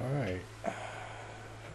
Alright.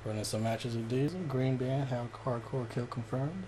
Running some matches with Diesel. Green Band, how hardcore kill confirmed.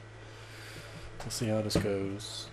We'll see how this goes.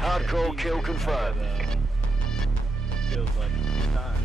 Hardcore kill confirmed. Feels like time.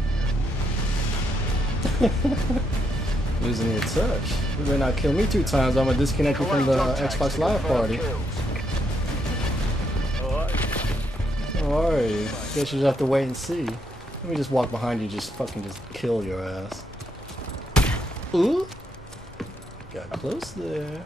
Losing your touch. You may not kill me two times, I'm gonna disconnect you from the uh, Xbox Live party. Oh, I, Alright. Guess you just have to wait and see. Let me just walk behind you, just fucking just kill your ass. Ooh! Got close there.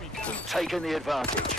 We've taken the advantage.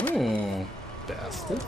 Hmm. Bastard.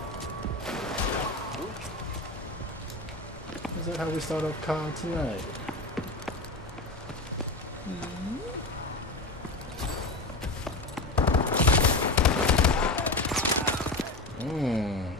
Is that how we start off COD tonight?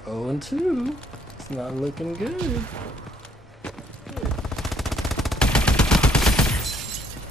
0 and 2. It's not looking good.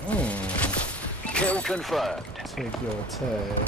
Hmm. Kill confirmed. Take your tag.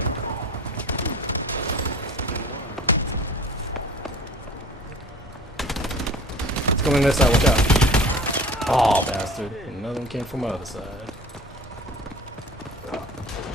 It's coming this side, watch out. Oh, bastard. Another one came from my other side.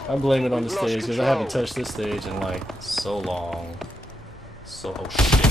I blame it on the stage because I haven't touched this stage in like so long. So, oh shit.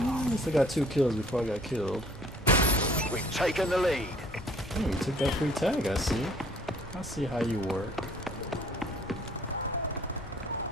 At least I got two kills before I got killed. We've taken the lead. Hmm, you took that free tag, I see. I see how you work.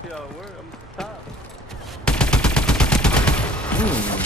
yo, we're I'm top.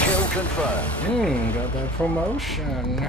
Kill confirmed. Hmm, got that promotion.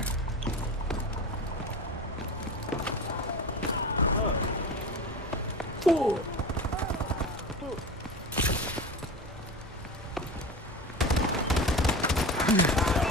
Four.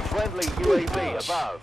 Friendly UAV above.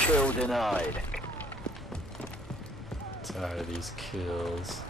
Kill denied. Tired of these kills.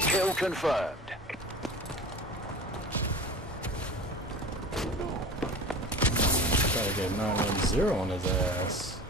Kill confirmed. Gotta get 910 on his ass.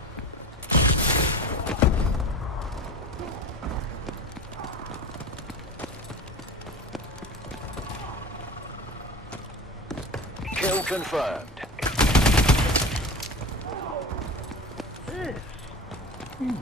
Kill confirmed.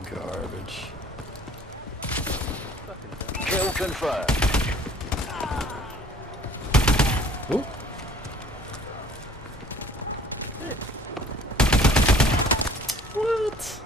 Garbage. Kill confirmed. Ooh. What?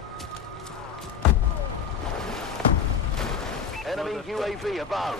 Enemy UAV above.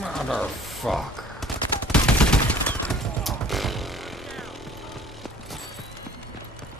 Motherfucker.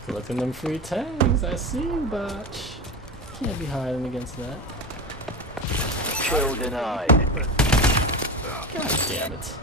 Collecting them free tags, I see you, Botch. Can't be hiding against that. Kill denied. God damn it.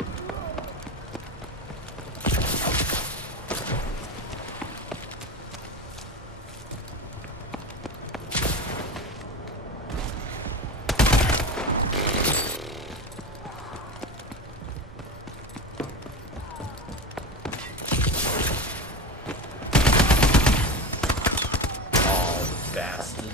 Oh, bastard.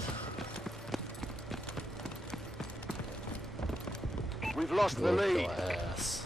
We've the Drill up lead. your ass.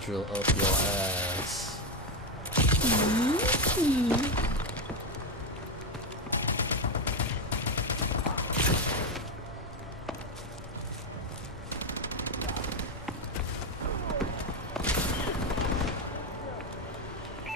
Drill up your ass.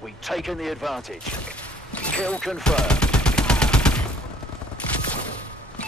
We've taken the advantage. Kill confirmed.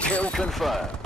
Kill confirmed.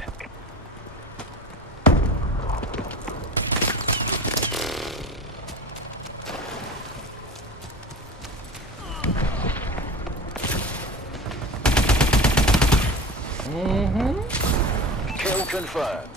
Mm-hmm. Kill confirmed.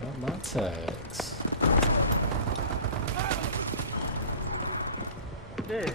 Got my tags. Bitch.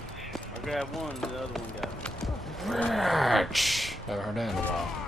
I grabbed one, the other one got me. Ratch. Haven't heard that in a while.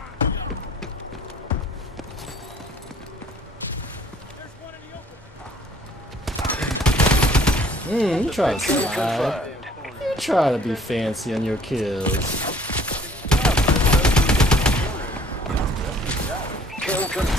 Mm, you try to slide. You try to be fancy on your kills.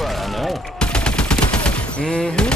I know. Mm-hmm.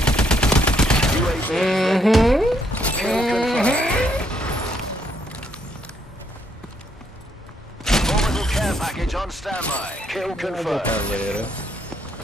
Mm-hmm. Confirmed. Orbital care package on standby. Kill confirmed. later.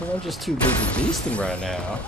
I'm just too busy beasting right now.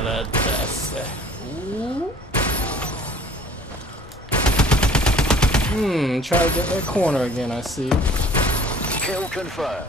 Bloodbath. Ooh. Hmm, try to get that corner again, I see. Kill confirmed.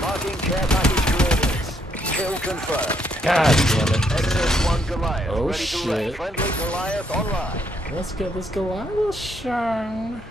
Marking care package coordinates. Kill confirmed. God damn it. SS-1 Goliath Oh, ready to shit. Friendly Goliath online. Let's get this Goliath shine.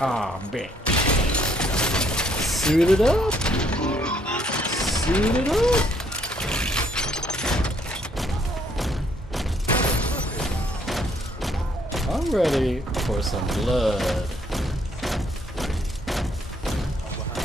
Ah, bitch. Suit it up. Suit it up. Ready for some blood.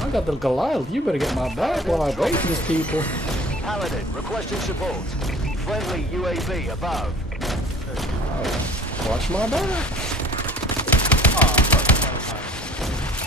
I got the Goliath. You better get my back while I break these people. Paladin requesting support. Friendly UAV above. Watch my back.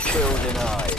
Kill denied.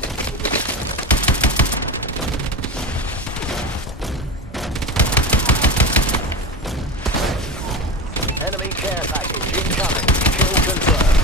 Enemy care package incoming. Kill confirmed.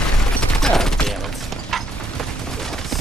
God damn it.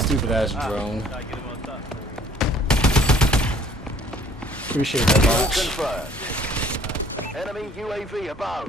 Stupid ass ah, drone. Gotta get him on top. Appreciate that Kill much. confirmed. Enemy UAV above.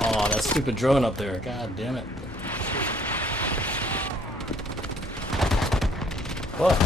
Oh, that stupid drone up there. God damn it. What?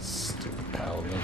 Stupid paladin.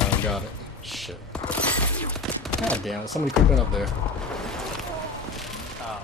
Oh, got it. Shit. God damn it. Somebody creeping up there. Oh,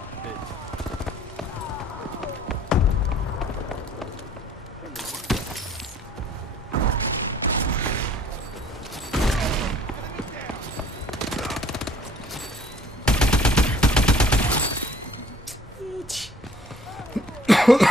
bitch.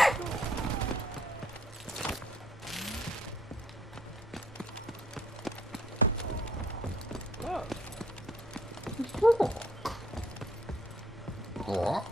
Not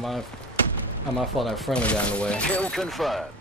my, not my fault that friendly got in the way. Kill confirmed.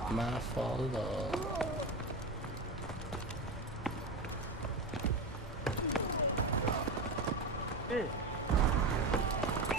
Not my fault at all.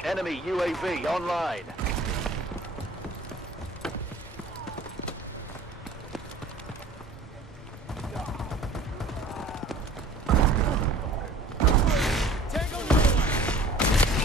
Enemy UAV online.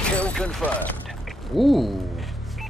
Kill confirmed. Ooh,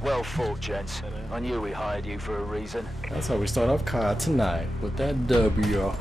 Well fought, gents. I knew we hired you for a reason. that's how we start off COD tonight with that W.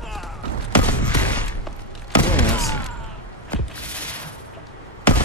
Yes.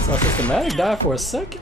So systematic died for a second.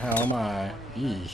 How am I? Eee.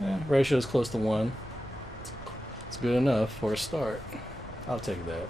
Yeah, ratio is close to one. It's good enough for a start. I'll take that.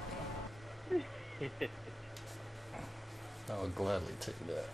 I would gladly take that.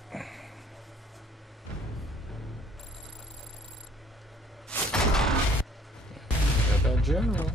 Got that general.